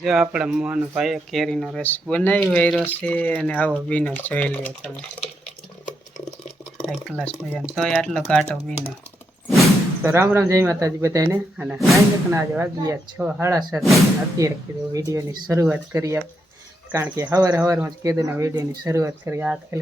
જો આપણા મોહનભાઈએ કેરીનો રસ બનાવી વાયરો છે અને આવો બીનો જોઈ લ્યો તમે. ક્લાસ મજાનો. તોય આટલો કાંટો બીનો તો રામ રામ, જય માતાજી બધાને અને હાઈ આજે વાગ્યા છ સાડા સાત. અત્યારે કીધું વિડીયોની શરૂઆત કરી આપ. કારણ કે હવાર હવારમાં જ કીધું ને વિડીયોની શરૂઆત કરી. આ ખેલ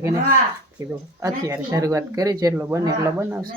કીધું, અત્યારે શરૂઆત કરી જેટલો બને, એટલો બનાવશે.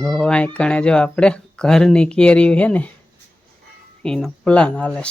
હો અહીં કણે જો આપણે ઘરની કેરી છે ને એનો પ્લાન હાલે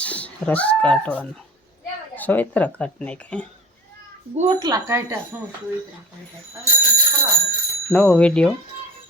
રસ કાઢવાનો. સોયત્રા કાઢ નાખે. ગોટલા કાઢ્યા શું સુઈતરા કાઢ્યા નવો વીડિયો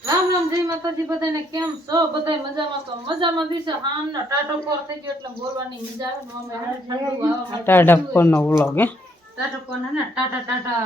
રામ રામ જય માતાજી બધાને કેમ છો? બધાય મજામાં તો મજામાં દીશે હામનો ટાટો કોર થઈ ગયો એટલે બોલવાની મજા આવે ને અમે હારે ઠંડુ ટાઢા ફોનનો વ્લોગ હે? ટાટા કોર ને ટાટા ટાટા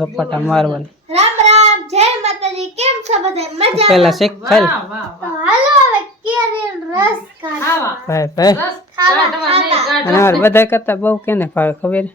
ગપ્પાટા મારવાની. રામ રામ જય માતાજી કેમ છો બધાય? મજા પહેલા શેક ખાઈ વાહ વાહ વાહ. હાલો હવે કેરીનો રસ કાઢ ખાવા ભાઈ ભાઈ. રસ કાઢવા નહીં અને કાઢવા અમારે બધા કરતા બહુ કેને ભાવે ખબર?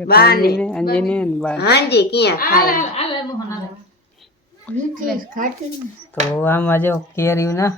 એક અંજીને અંજીને ને હાંજી ક્યાં આલે આલે આલે મોહન આલે તો આમાં જો કેરી ના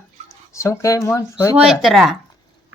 શું કે મોન સોયત્રા. સોયત્રા.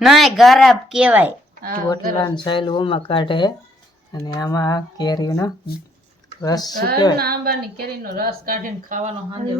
નાય ગરબ કેવાય ગોટલા ને સાયલું ઓમાં કાઢે અને આમાં કેરીનો રસ શું કહેવાય? આંબાની કેરીનો રસ કાઢીને ખાવાનો હાંજે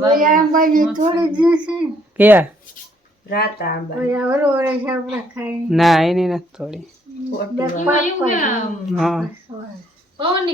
ના એની નથી થોડી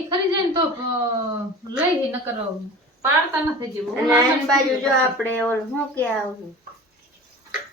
ખરી જાય ને તો લઈ નકર પાડતા નથી જેવું. બાજુ જો આપણે ઓલું શું કે આવું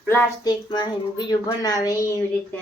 પ્લાસ્ટિકમાં બીજું બનાવે એવી રીતે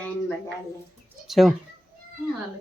શું હાલે?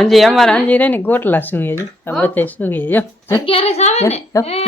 અંજી અમારા અંજી રે ને ગોટલા સુઈએ છે. આ બધા સુઈએ જો અગિયારસ આવે ને? એ,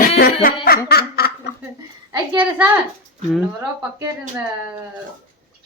અગિયારસ ને રોપા કેરી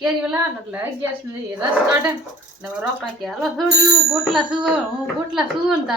કેરી લાવે એટલે અગિયારસ ને રસ કાઢે. ને રોપા કે હાલો છોડ્યું ગોટલા સુવો હું ગોટલા સુવો ને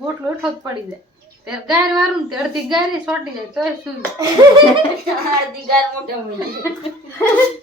ગોટલો ઉઠો જ પડી જાય. ત્યારે ગાય વારું ને અડધી ગાય સોટી જાય તોય સુવી.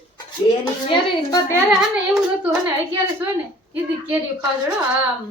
કેરી પણ ત્યારે હે ને એવું હતું હે ને અગિયારસ હોય ને કીધી કેરીઓ ખાવા જોડે. આમ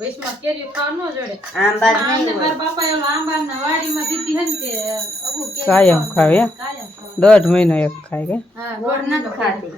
વૈશમાં કેરીઓ ખાવા ન જોડે. આંબા આમને મારા બાપાએ ઓલા આંબાના વાડીમાં દીધી હે ને તે અમુક કેરી કાયમ ખાવે. દોઢ મહિનો એક ખાય કે? હા, ગોળ નથી ખાતી.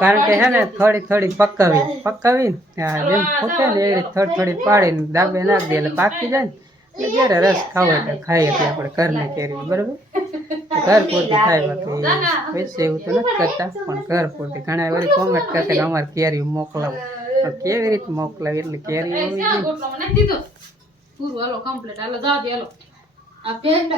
કારણ કે હે ને થોડી થોડી પકાવી પકાવી ને થોડી થોડી પાડીને દાબે નાખી દે એટલે પાકી જાય ને. એટલે જ્યારે રસ ખાવો એટલે ખાઈએ તો આપણે ઘરની કેરી બરોબર? ઘર પૂરતી ખાઈ બાકી. પૈસા એવું તો નથી કરતા પણ ઘર પૂરતી. ઘણા વારી કોમેન્ટ કરતા કે અમારે કેરી મોકલાવું. પણ કેવી રીતે મોકલાવી? એટલે કેરી હોવી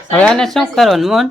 એટલે આને શું કરવાનું મોહન.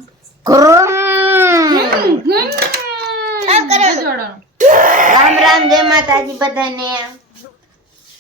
રામ રામ જય માતાજી બધાને.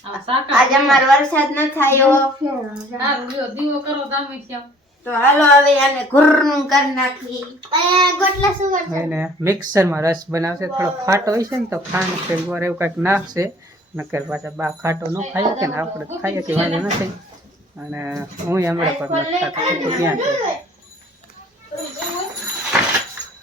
આજ અમાર વરસાદ ન થયો દીવો કરો તમે તો હાલો હવે આને ઘુરનું કરી નાખી ગોટલા શું એને મિક્સરમાં રસ બનાવશે. થોડો ખાટો હોય છે ને તો ખાંડ કે ગોળ એવું કાંઈક નાખશે. નકર પાછા બા ખાટો ન ખાઈએ કે ને આપણે ખાઈએ કે વાંધો નથી. અને હું હમણાં પર નથી ખાતો ત્યાં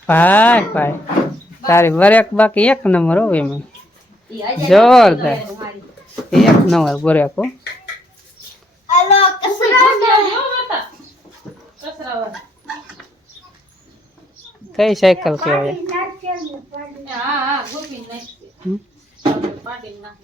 ભાઈ ભાઈ તારી વરેક બાકી એક નંબર હોય એમાં. જોરદાર. એક નંબર હાલો જો માતા કચરાવાળા. કઈ સાયકલ કહેવાય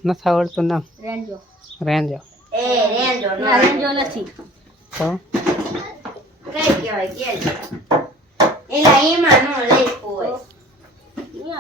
નથી આવડતું નામ રેન્જો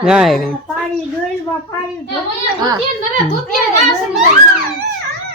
જાય રે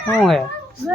શું હે?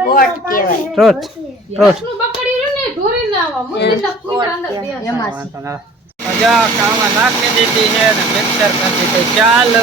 ગોટ કહેવાય. ટ્રોટ ટ્રોટ બકડી રહ્યું ને ઢોરી ના આવા મુંડીના કુતરા અંદર બે મજા કામાં નાખી દીધી છે ને મિક્સર કરી દીધી. ચાલો.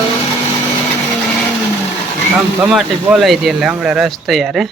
આમ ટમાટી બોલાવી દે એટલે હમણાં રસ તૈયાર હે?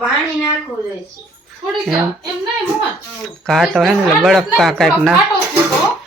પાણી નાખવું જોઈએ. મોહન. કાંટો હે ને બળફ કાં કા કાંઈક ના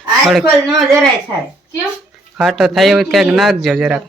ખાટો આજકાલ નો જરાય થાય. કેમ? ખાટો થાય એવું ક્યાંક નાખજો જરાક.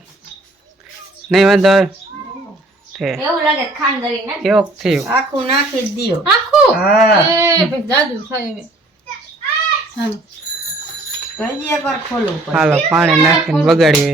નહીં વાંધો આવે. એવું લાગે ખાંડ દરી ને કેવું થયું? આખું નાખી જ દ્યો. આખું? હા. જાદુ થાય હવે. હાલો. પાણી નાખીને બગાડી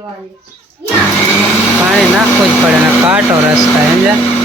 વાર્યું પાણી નાખવું જ પડે ને રસ્તા રસ થાય સમજ્યા?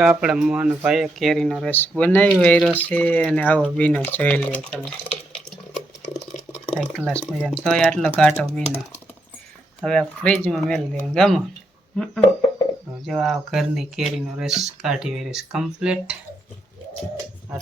આપણા મોહનભાઈએ કેરીનો રસ બનાવી વાયરો છે અને આવો બીનો જોઈ લ્યો તમે. એક ગ્લાસ મજાનો તોય આટલો ઘાટો બીનો. હવે આ ફ્રીજમાં મેળ દે ગમો? જો આ ઘરની કેરીનો રસ કાઢી વાયરો છે કમ્પ્લીટ આ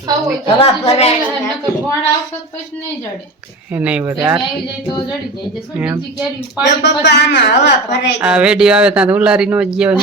આવી જાય તો જડી જાય જે શું એમ. બીજી કેરી જો પાડી પપ્પા આમાં હવા ભરાઈ આ વેડિયો આવે ત્યાં તો ઉલારી નો જ ગયો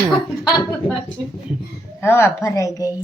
હવા ભરાઈ ગઈ.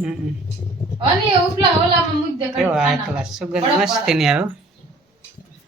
અને ઉપલા ઓલામાં મૂકી દે કેવો કડી હાઈ ખાના. ક્લાસ સુગંધ મસ્તની આવે.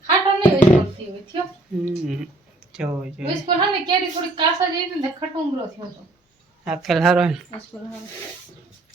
ખાટો નહીં હોય પડતી હોય થયો. હમ. જો જોઈએ વિસ્કોલ હા ને કેરી થોડી કાસા જેવી ને ખટુંગરો થયો તો. આ ખેલ હારો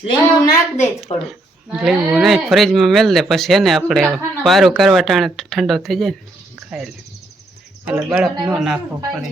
લીંબુ નાખ દે થોડું. લીંબુ નહીં ફ્રીજમાં મેલ દે પછી એને આપણે પારું કરવા ટાણે ઠંડો થઈ જાય ને ખાઈ લે. એટલે બરફ ન નાખવો પડે.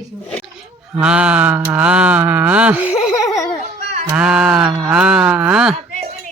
હા હા હા. હા હા હા.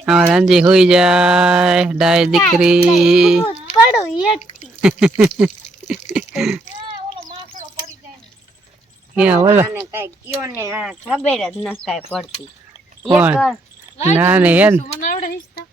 અમારે હોઈ જાય ડાય દીકરી. ક્યાં બોલો? અને કઈ કયો ને આ ખબર જ ન કાંઈ પડતી. કોણ? ના ને હેન. મને આવડે હિસ્સા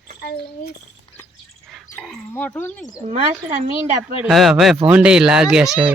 મોઢું નહીં માસડા મીંડા પડી હવે ભાઈ ભૂંડી લાગે છે.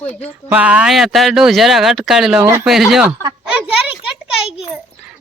કોઈ અહીંયા તરડું જરાક અટકાડી લો ઉપર જો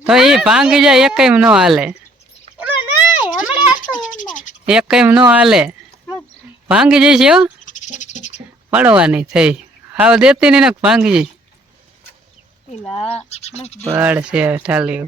તો એ ભાંગી જાય એક ન હાલે. એક ન હાલે. ભાંગી જઈશ હો. પડવાની થઈ. હાવ દેતી નહીં ને ભાંગી જઈશ. પડશે ઠાલી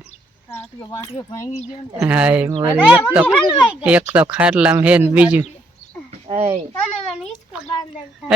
એક તો એક તો ખાટલામાં હે ને બીજું.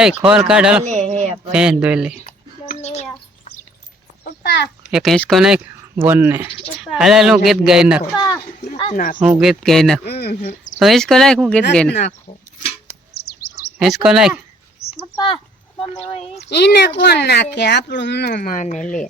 એ ખોર કાઢ ફેન લે. એક હિંચકો નાખ. બોન ને હાલે હું ગીત ગાઈ નાખ. હું ગીત ગાઈ નાખું. તો હિંચકો નાખ હું ગીત ગાઈ નાખું. હિંચકો નાખ એને કોણ નાખે? આપણું ન માને લે.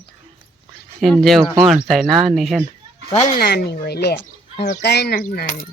એને જેવું કોણ થાય? નાની હે ને. ભલ નાની હોય લે. હવે કઈ નથી નાની.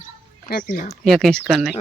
નથી નાખ એક હિંચકો નહીં.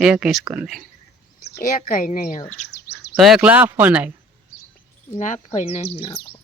એક હિંચકો નહીં. એ કઈ નહીં હવે તો એક લાફો નાખ લાફોય નહીં નાખો.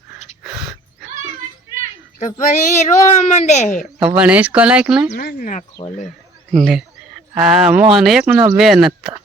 તો પછી રોવા માંડે હે પણ હિંચકો નાખ ને? ના નાખો લે લે. આ મોહન એક નો બે નતા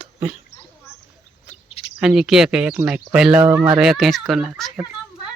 હજી કે કે એક નાખ પહેલો મારો એક હિંચકો નાખશે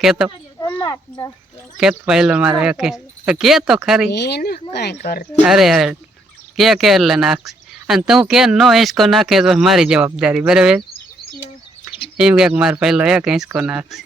કે તો? કે તો પહેલો મારો એક કે તો ખરી. એને કાંઈ કરતી. અરે અરે. કે કે એટલે નાખશે અને તું કે નો હિંચકો નાખે તો મારી જવાબદારી બરાબર? એમ કે મારે પહેલો એક હિંચકો નાખશે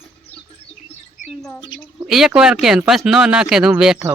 એક વાર કે પછી નો નાખે તો હું બેઠો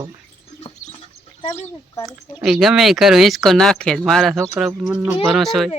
એ ગમે એ કરું હિંચકો નાખે જ. મારા છોકરા મનનો ભરોસો હોય.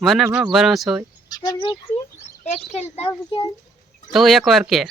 મને પણ ભરોસો હોય. તું એક વાર કે.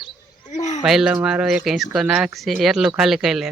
પહેલો મારો એક હિંચકો નાખશે એટલું ખાલી કહી લે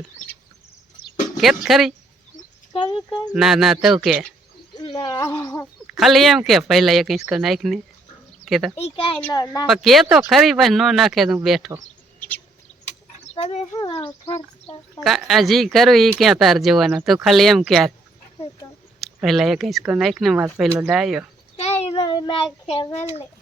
કે ખરી? ના ના તું કે. ખાલી એમ કે પહેલા એક હિંચકો નાખ ને કે તો કે તો ખરી પછી નો નાખે તું બેઠો. આ કરું એ ક્યાં તાર જવાનો? તું ખાલી એમ ક્યાર પેલા એક હિસકો નાખ ને મારો પહેલો ડાયો.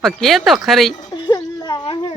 પણ કે તો ખરી.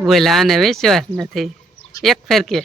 બોલ આને વિશ્વાસ નથી. એક ફેર કે.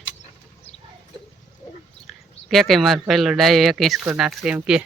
કે કે માર પહેલો ડાયો એક હિસકો નાખશે એમ કે.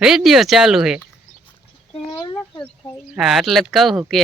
વીડિયો ચાલુ હે. હા એટલે જ કહું કે.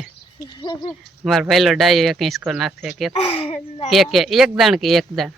મારો પહેલો ડાયો એક ઈસકો નાખશે કે કે કે એક દાણ કે એક દાણ?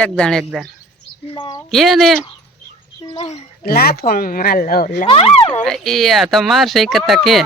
એક દાણ. એક દાણ કે ને? લાફો માલો. એ તો મારશે એ કરતા કે.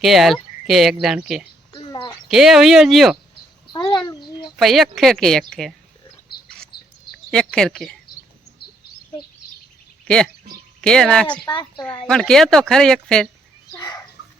કે હાલ કે એક દાણ કે. કે વયો જ્યો પણ એક ખેર કે એક ખેર. એક ખેર કે. કે કે નાખ પણ કે તો ખરી એક ફેર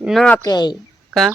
ન કે કા?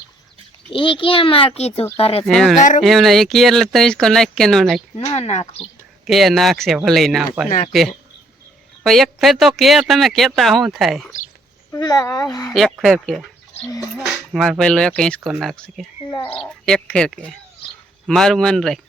એ ક્યાં માર કીધું કરે તો કરું? એમ ના એ કે એટલે તો ઈસકો નાખ કે નો નાખ? ન નાખું. કે નાખશે ભલે ના પડે. કે. પણ એક ફેર તો કે તમે કેતા શું થાય? એક ફેર કે. મારે પેલો એક ઈસકો નાખશે કે. એક ફેર કે. મારું મન રાખ.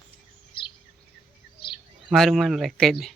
મારું મન રાખ કહી દે.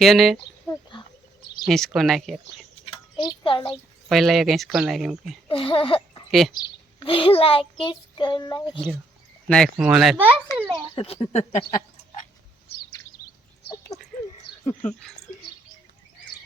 કે ને નાખી આપણે પહેલા એક હિંચકો નાખ એમ કે નાખ મોં નાખ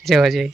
જો જોઈ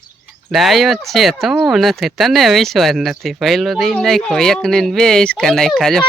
ડાયો છે તું નથી તને વિશ્વાસ નથી પહેલું દી નાખ્યો એક ને બે ઈસકા નાખ્યા જો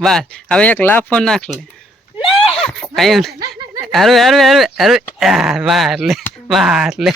બસ હવે એક લાફો નાખ લે કયું હારું હારું હારું આ, બહાર લે બહાર લે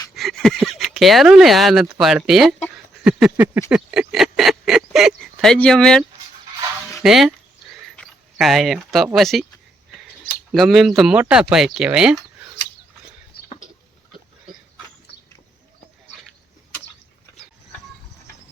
ખેરું ને આ નથી પાડતી હે? થઈ ગયો મેળ હે? હા એમ. તો પછી ગમે એમ તો મોટા ભાઈ કહેવાય હે?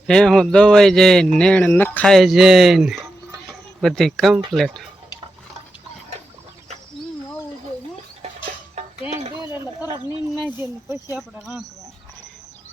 હે હું દવાઈ જઈને નેણ નખાય જઈને બધી કમ્પ્લીટ ત્યાં જોઈ એટલે તરત દે પછી આપણે રાંધવા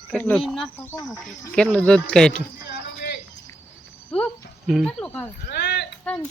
કેટલું? દૂધ કાઢ્યું? દૂધ? કેટલું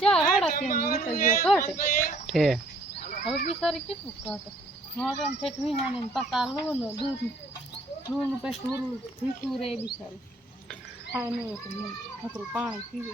ચાર આડા ત્રણ લીટર જેવું કાઢે હવે બિચારી કેટલું કાઢે નોકરામ ઠેઠ વિહાણે પાછા લોનો દૂધ લૂન પછી થોડું ભીખું રહે બિચારી. ખાય નહીં નકરું પાણી પીવે.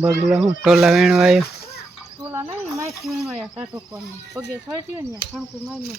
બગલા હું ટોલા વેણવા આવ્યો. તોલા નહીં માઇક વીણવાયા ટાટો પર પગે છોટ્યો ને ખણકું મારી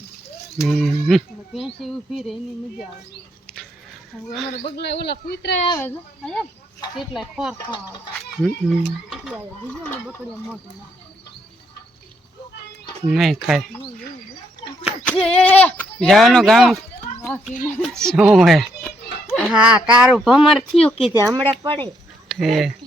હમ. એટલે ભેંસી ઊભી રહે એની મજા આવે. અમારે બગલા ઓલા કૂતરા આવે છે અહીંયા કેટલાય ખોર ખાવા આવે. બીજો ને બકડીયા મોટી ના. નહીં ખાય. જવાનું ગામ. શું હે હા કારું ભમર થયું કીધે હમણાં પડે. કા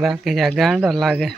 બાકી જા ગાંડો લાગે.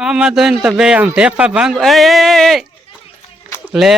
આમાં તો એને તો બે આમ ઢેફા ભાંગો એ. લે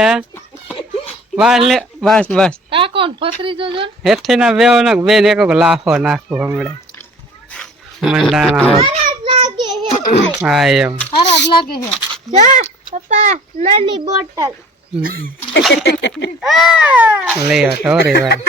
બસ લે. બસ બસ કા કોણ ભત્રીજો જો ને હેઠી ના બેવો ના બેન એક લાફો નાખું હમણે. મંડાણા હોત. હા, એમ. ખરાબ જ લાગે છે પપ્પા નાની બોટલ લે લે ઢોરી ભાઈ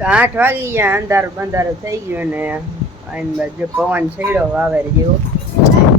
આઠ વાગી ગયા અંધારું બંધારું થઈ ગયું ને આઈન બાજુ પવન સૈડો વાવેર જેવો.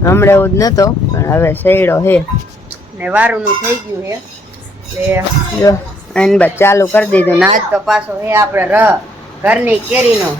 હમણાં એવું જ નતો પણ હવે સૈડો હે. ને વારુંનું થઈ ગયું હે. એટલે જો આઈન બાદ ચાલુ કરી દીધું. ને આજ તો પાછો હે આપણે રહ ઘરની કેરીનો.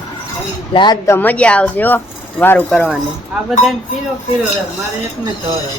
એટલે આજ તો મજા આવશે હો વારું કરવાનું. આ બધાને પીરો પીરો મારે એક ને ધોરે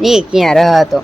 ની ક્યાં રહ હતો?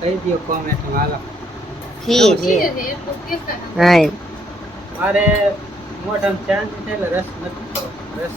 કહી દો કોમેન્ટ હાલો ઠીક છે. હા. મારે મોઢામાં ચાંદ છે એટલે રસ નથી. રસ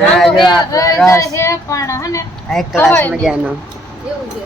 ના, જો આપણો રસ રસ. પણ હે એક ક્લાસ મજાનો. એવું છે.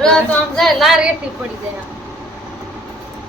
રસ આમ જાય લાર એઠી પડી જાય આમ.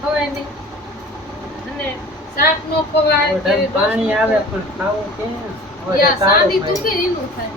ખવાય અને શાક નો ખવાય મોઢામાં પાણી આવે પણ ખાવું કે? યા એનું થાય.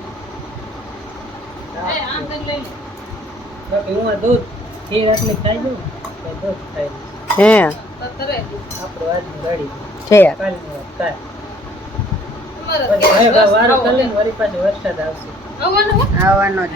એ લઈ લે. બાકી હું દૂધ ખીર આટલી ખાઈ દઉં તો દૂધ ખાઈ. હે. છે. આવવાનું જ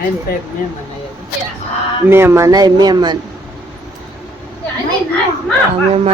મહેમાન. આવ્યા મહેમાન આય મહેમાન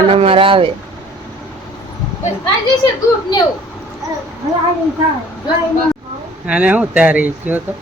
અમારા આવે. અને હું તારી ગયો તો?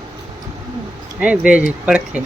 અહીં બેજી પડખે.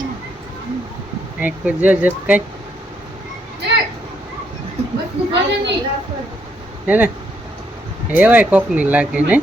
અહીં કુજો જબ કઈ? એ. હે ને. એવાય કોકની લાગે નહીં.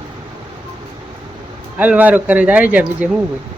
હાલ કરે આવી જાય બીજે શું હોય? ને.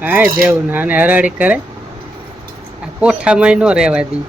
હા દેવું ને અને હરાડી કરે. આ કોઠામાં નો રહેવા દી.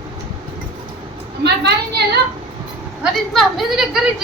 ને કરી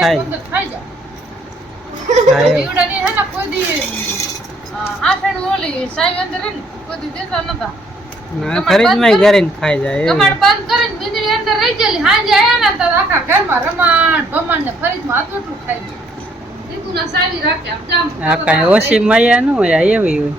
ખાય. નતા. ઘરે ખાઈ જાય બંધ કરીને મીંદડી અંદર રહી ગયેલી. હાંજે આયા ને તો આખા ઘરમાં રમાણ ભમાણ ને ફરીજમાં ખાઈ ગયું. કાંઈ ઓછી માયા ન હોય એવી હોય.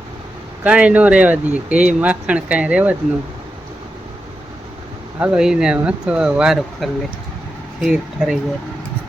કાંઈ ન રહેવા દઈએ કે એ માખણ કાંઈ રહેવા જ ન હાલો એને હતો વારો ફરી લે. ખીર ઠરી જાય.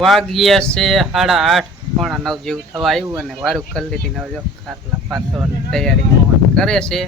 વાગ્યા છે સાડા આઠ પોણા નવ જેવું થવા આવ્યું અને વારું કરી લીધી. ને હવે જો ખાટલા પાથરવાની તૈયારી મોહન કરે છે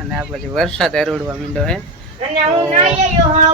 અને આ પછી વરસાદ હરોડવા મીંડો હે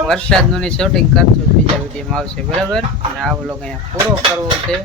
વરસાદનું ની શૂટિંગ કરશું બીજા વિડીયોમાં આવશે બરાબર? અને આ વ્લોગ અહીંયા પૂરો કરવો છે.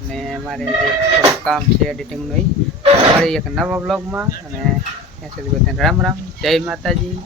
અને મારે જે કામ છે એડિટિંગનું એ મળી એક નવા વ્લોગમાં. અને ત્યાં સુધી બધાને રામ રામ. જય માતાજી.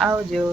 આવજો.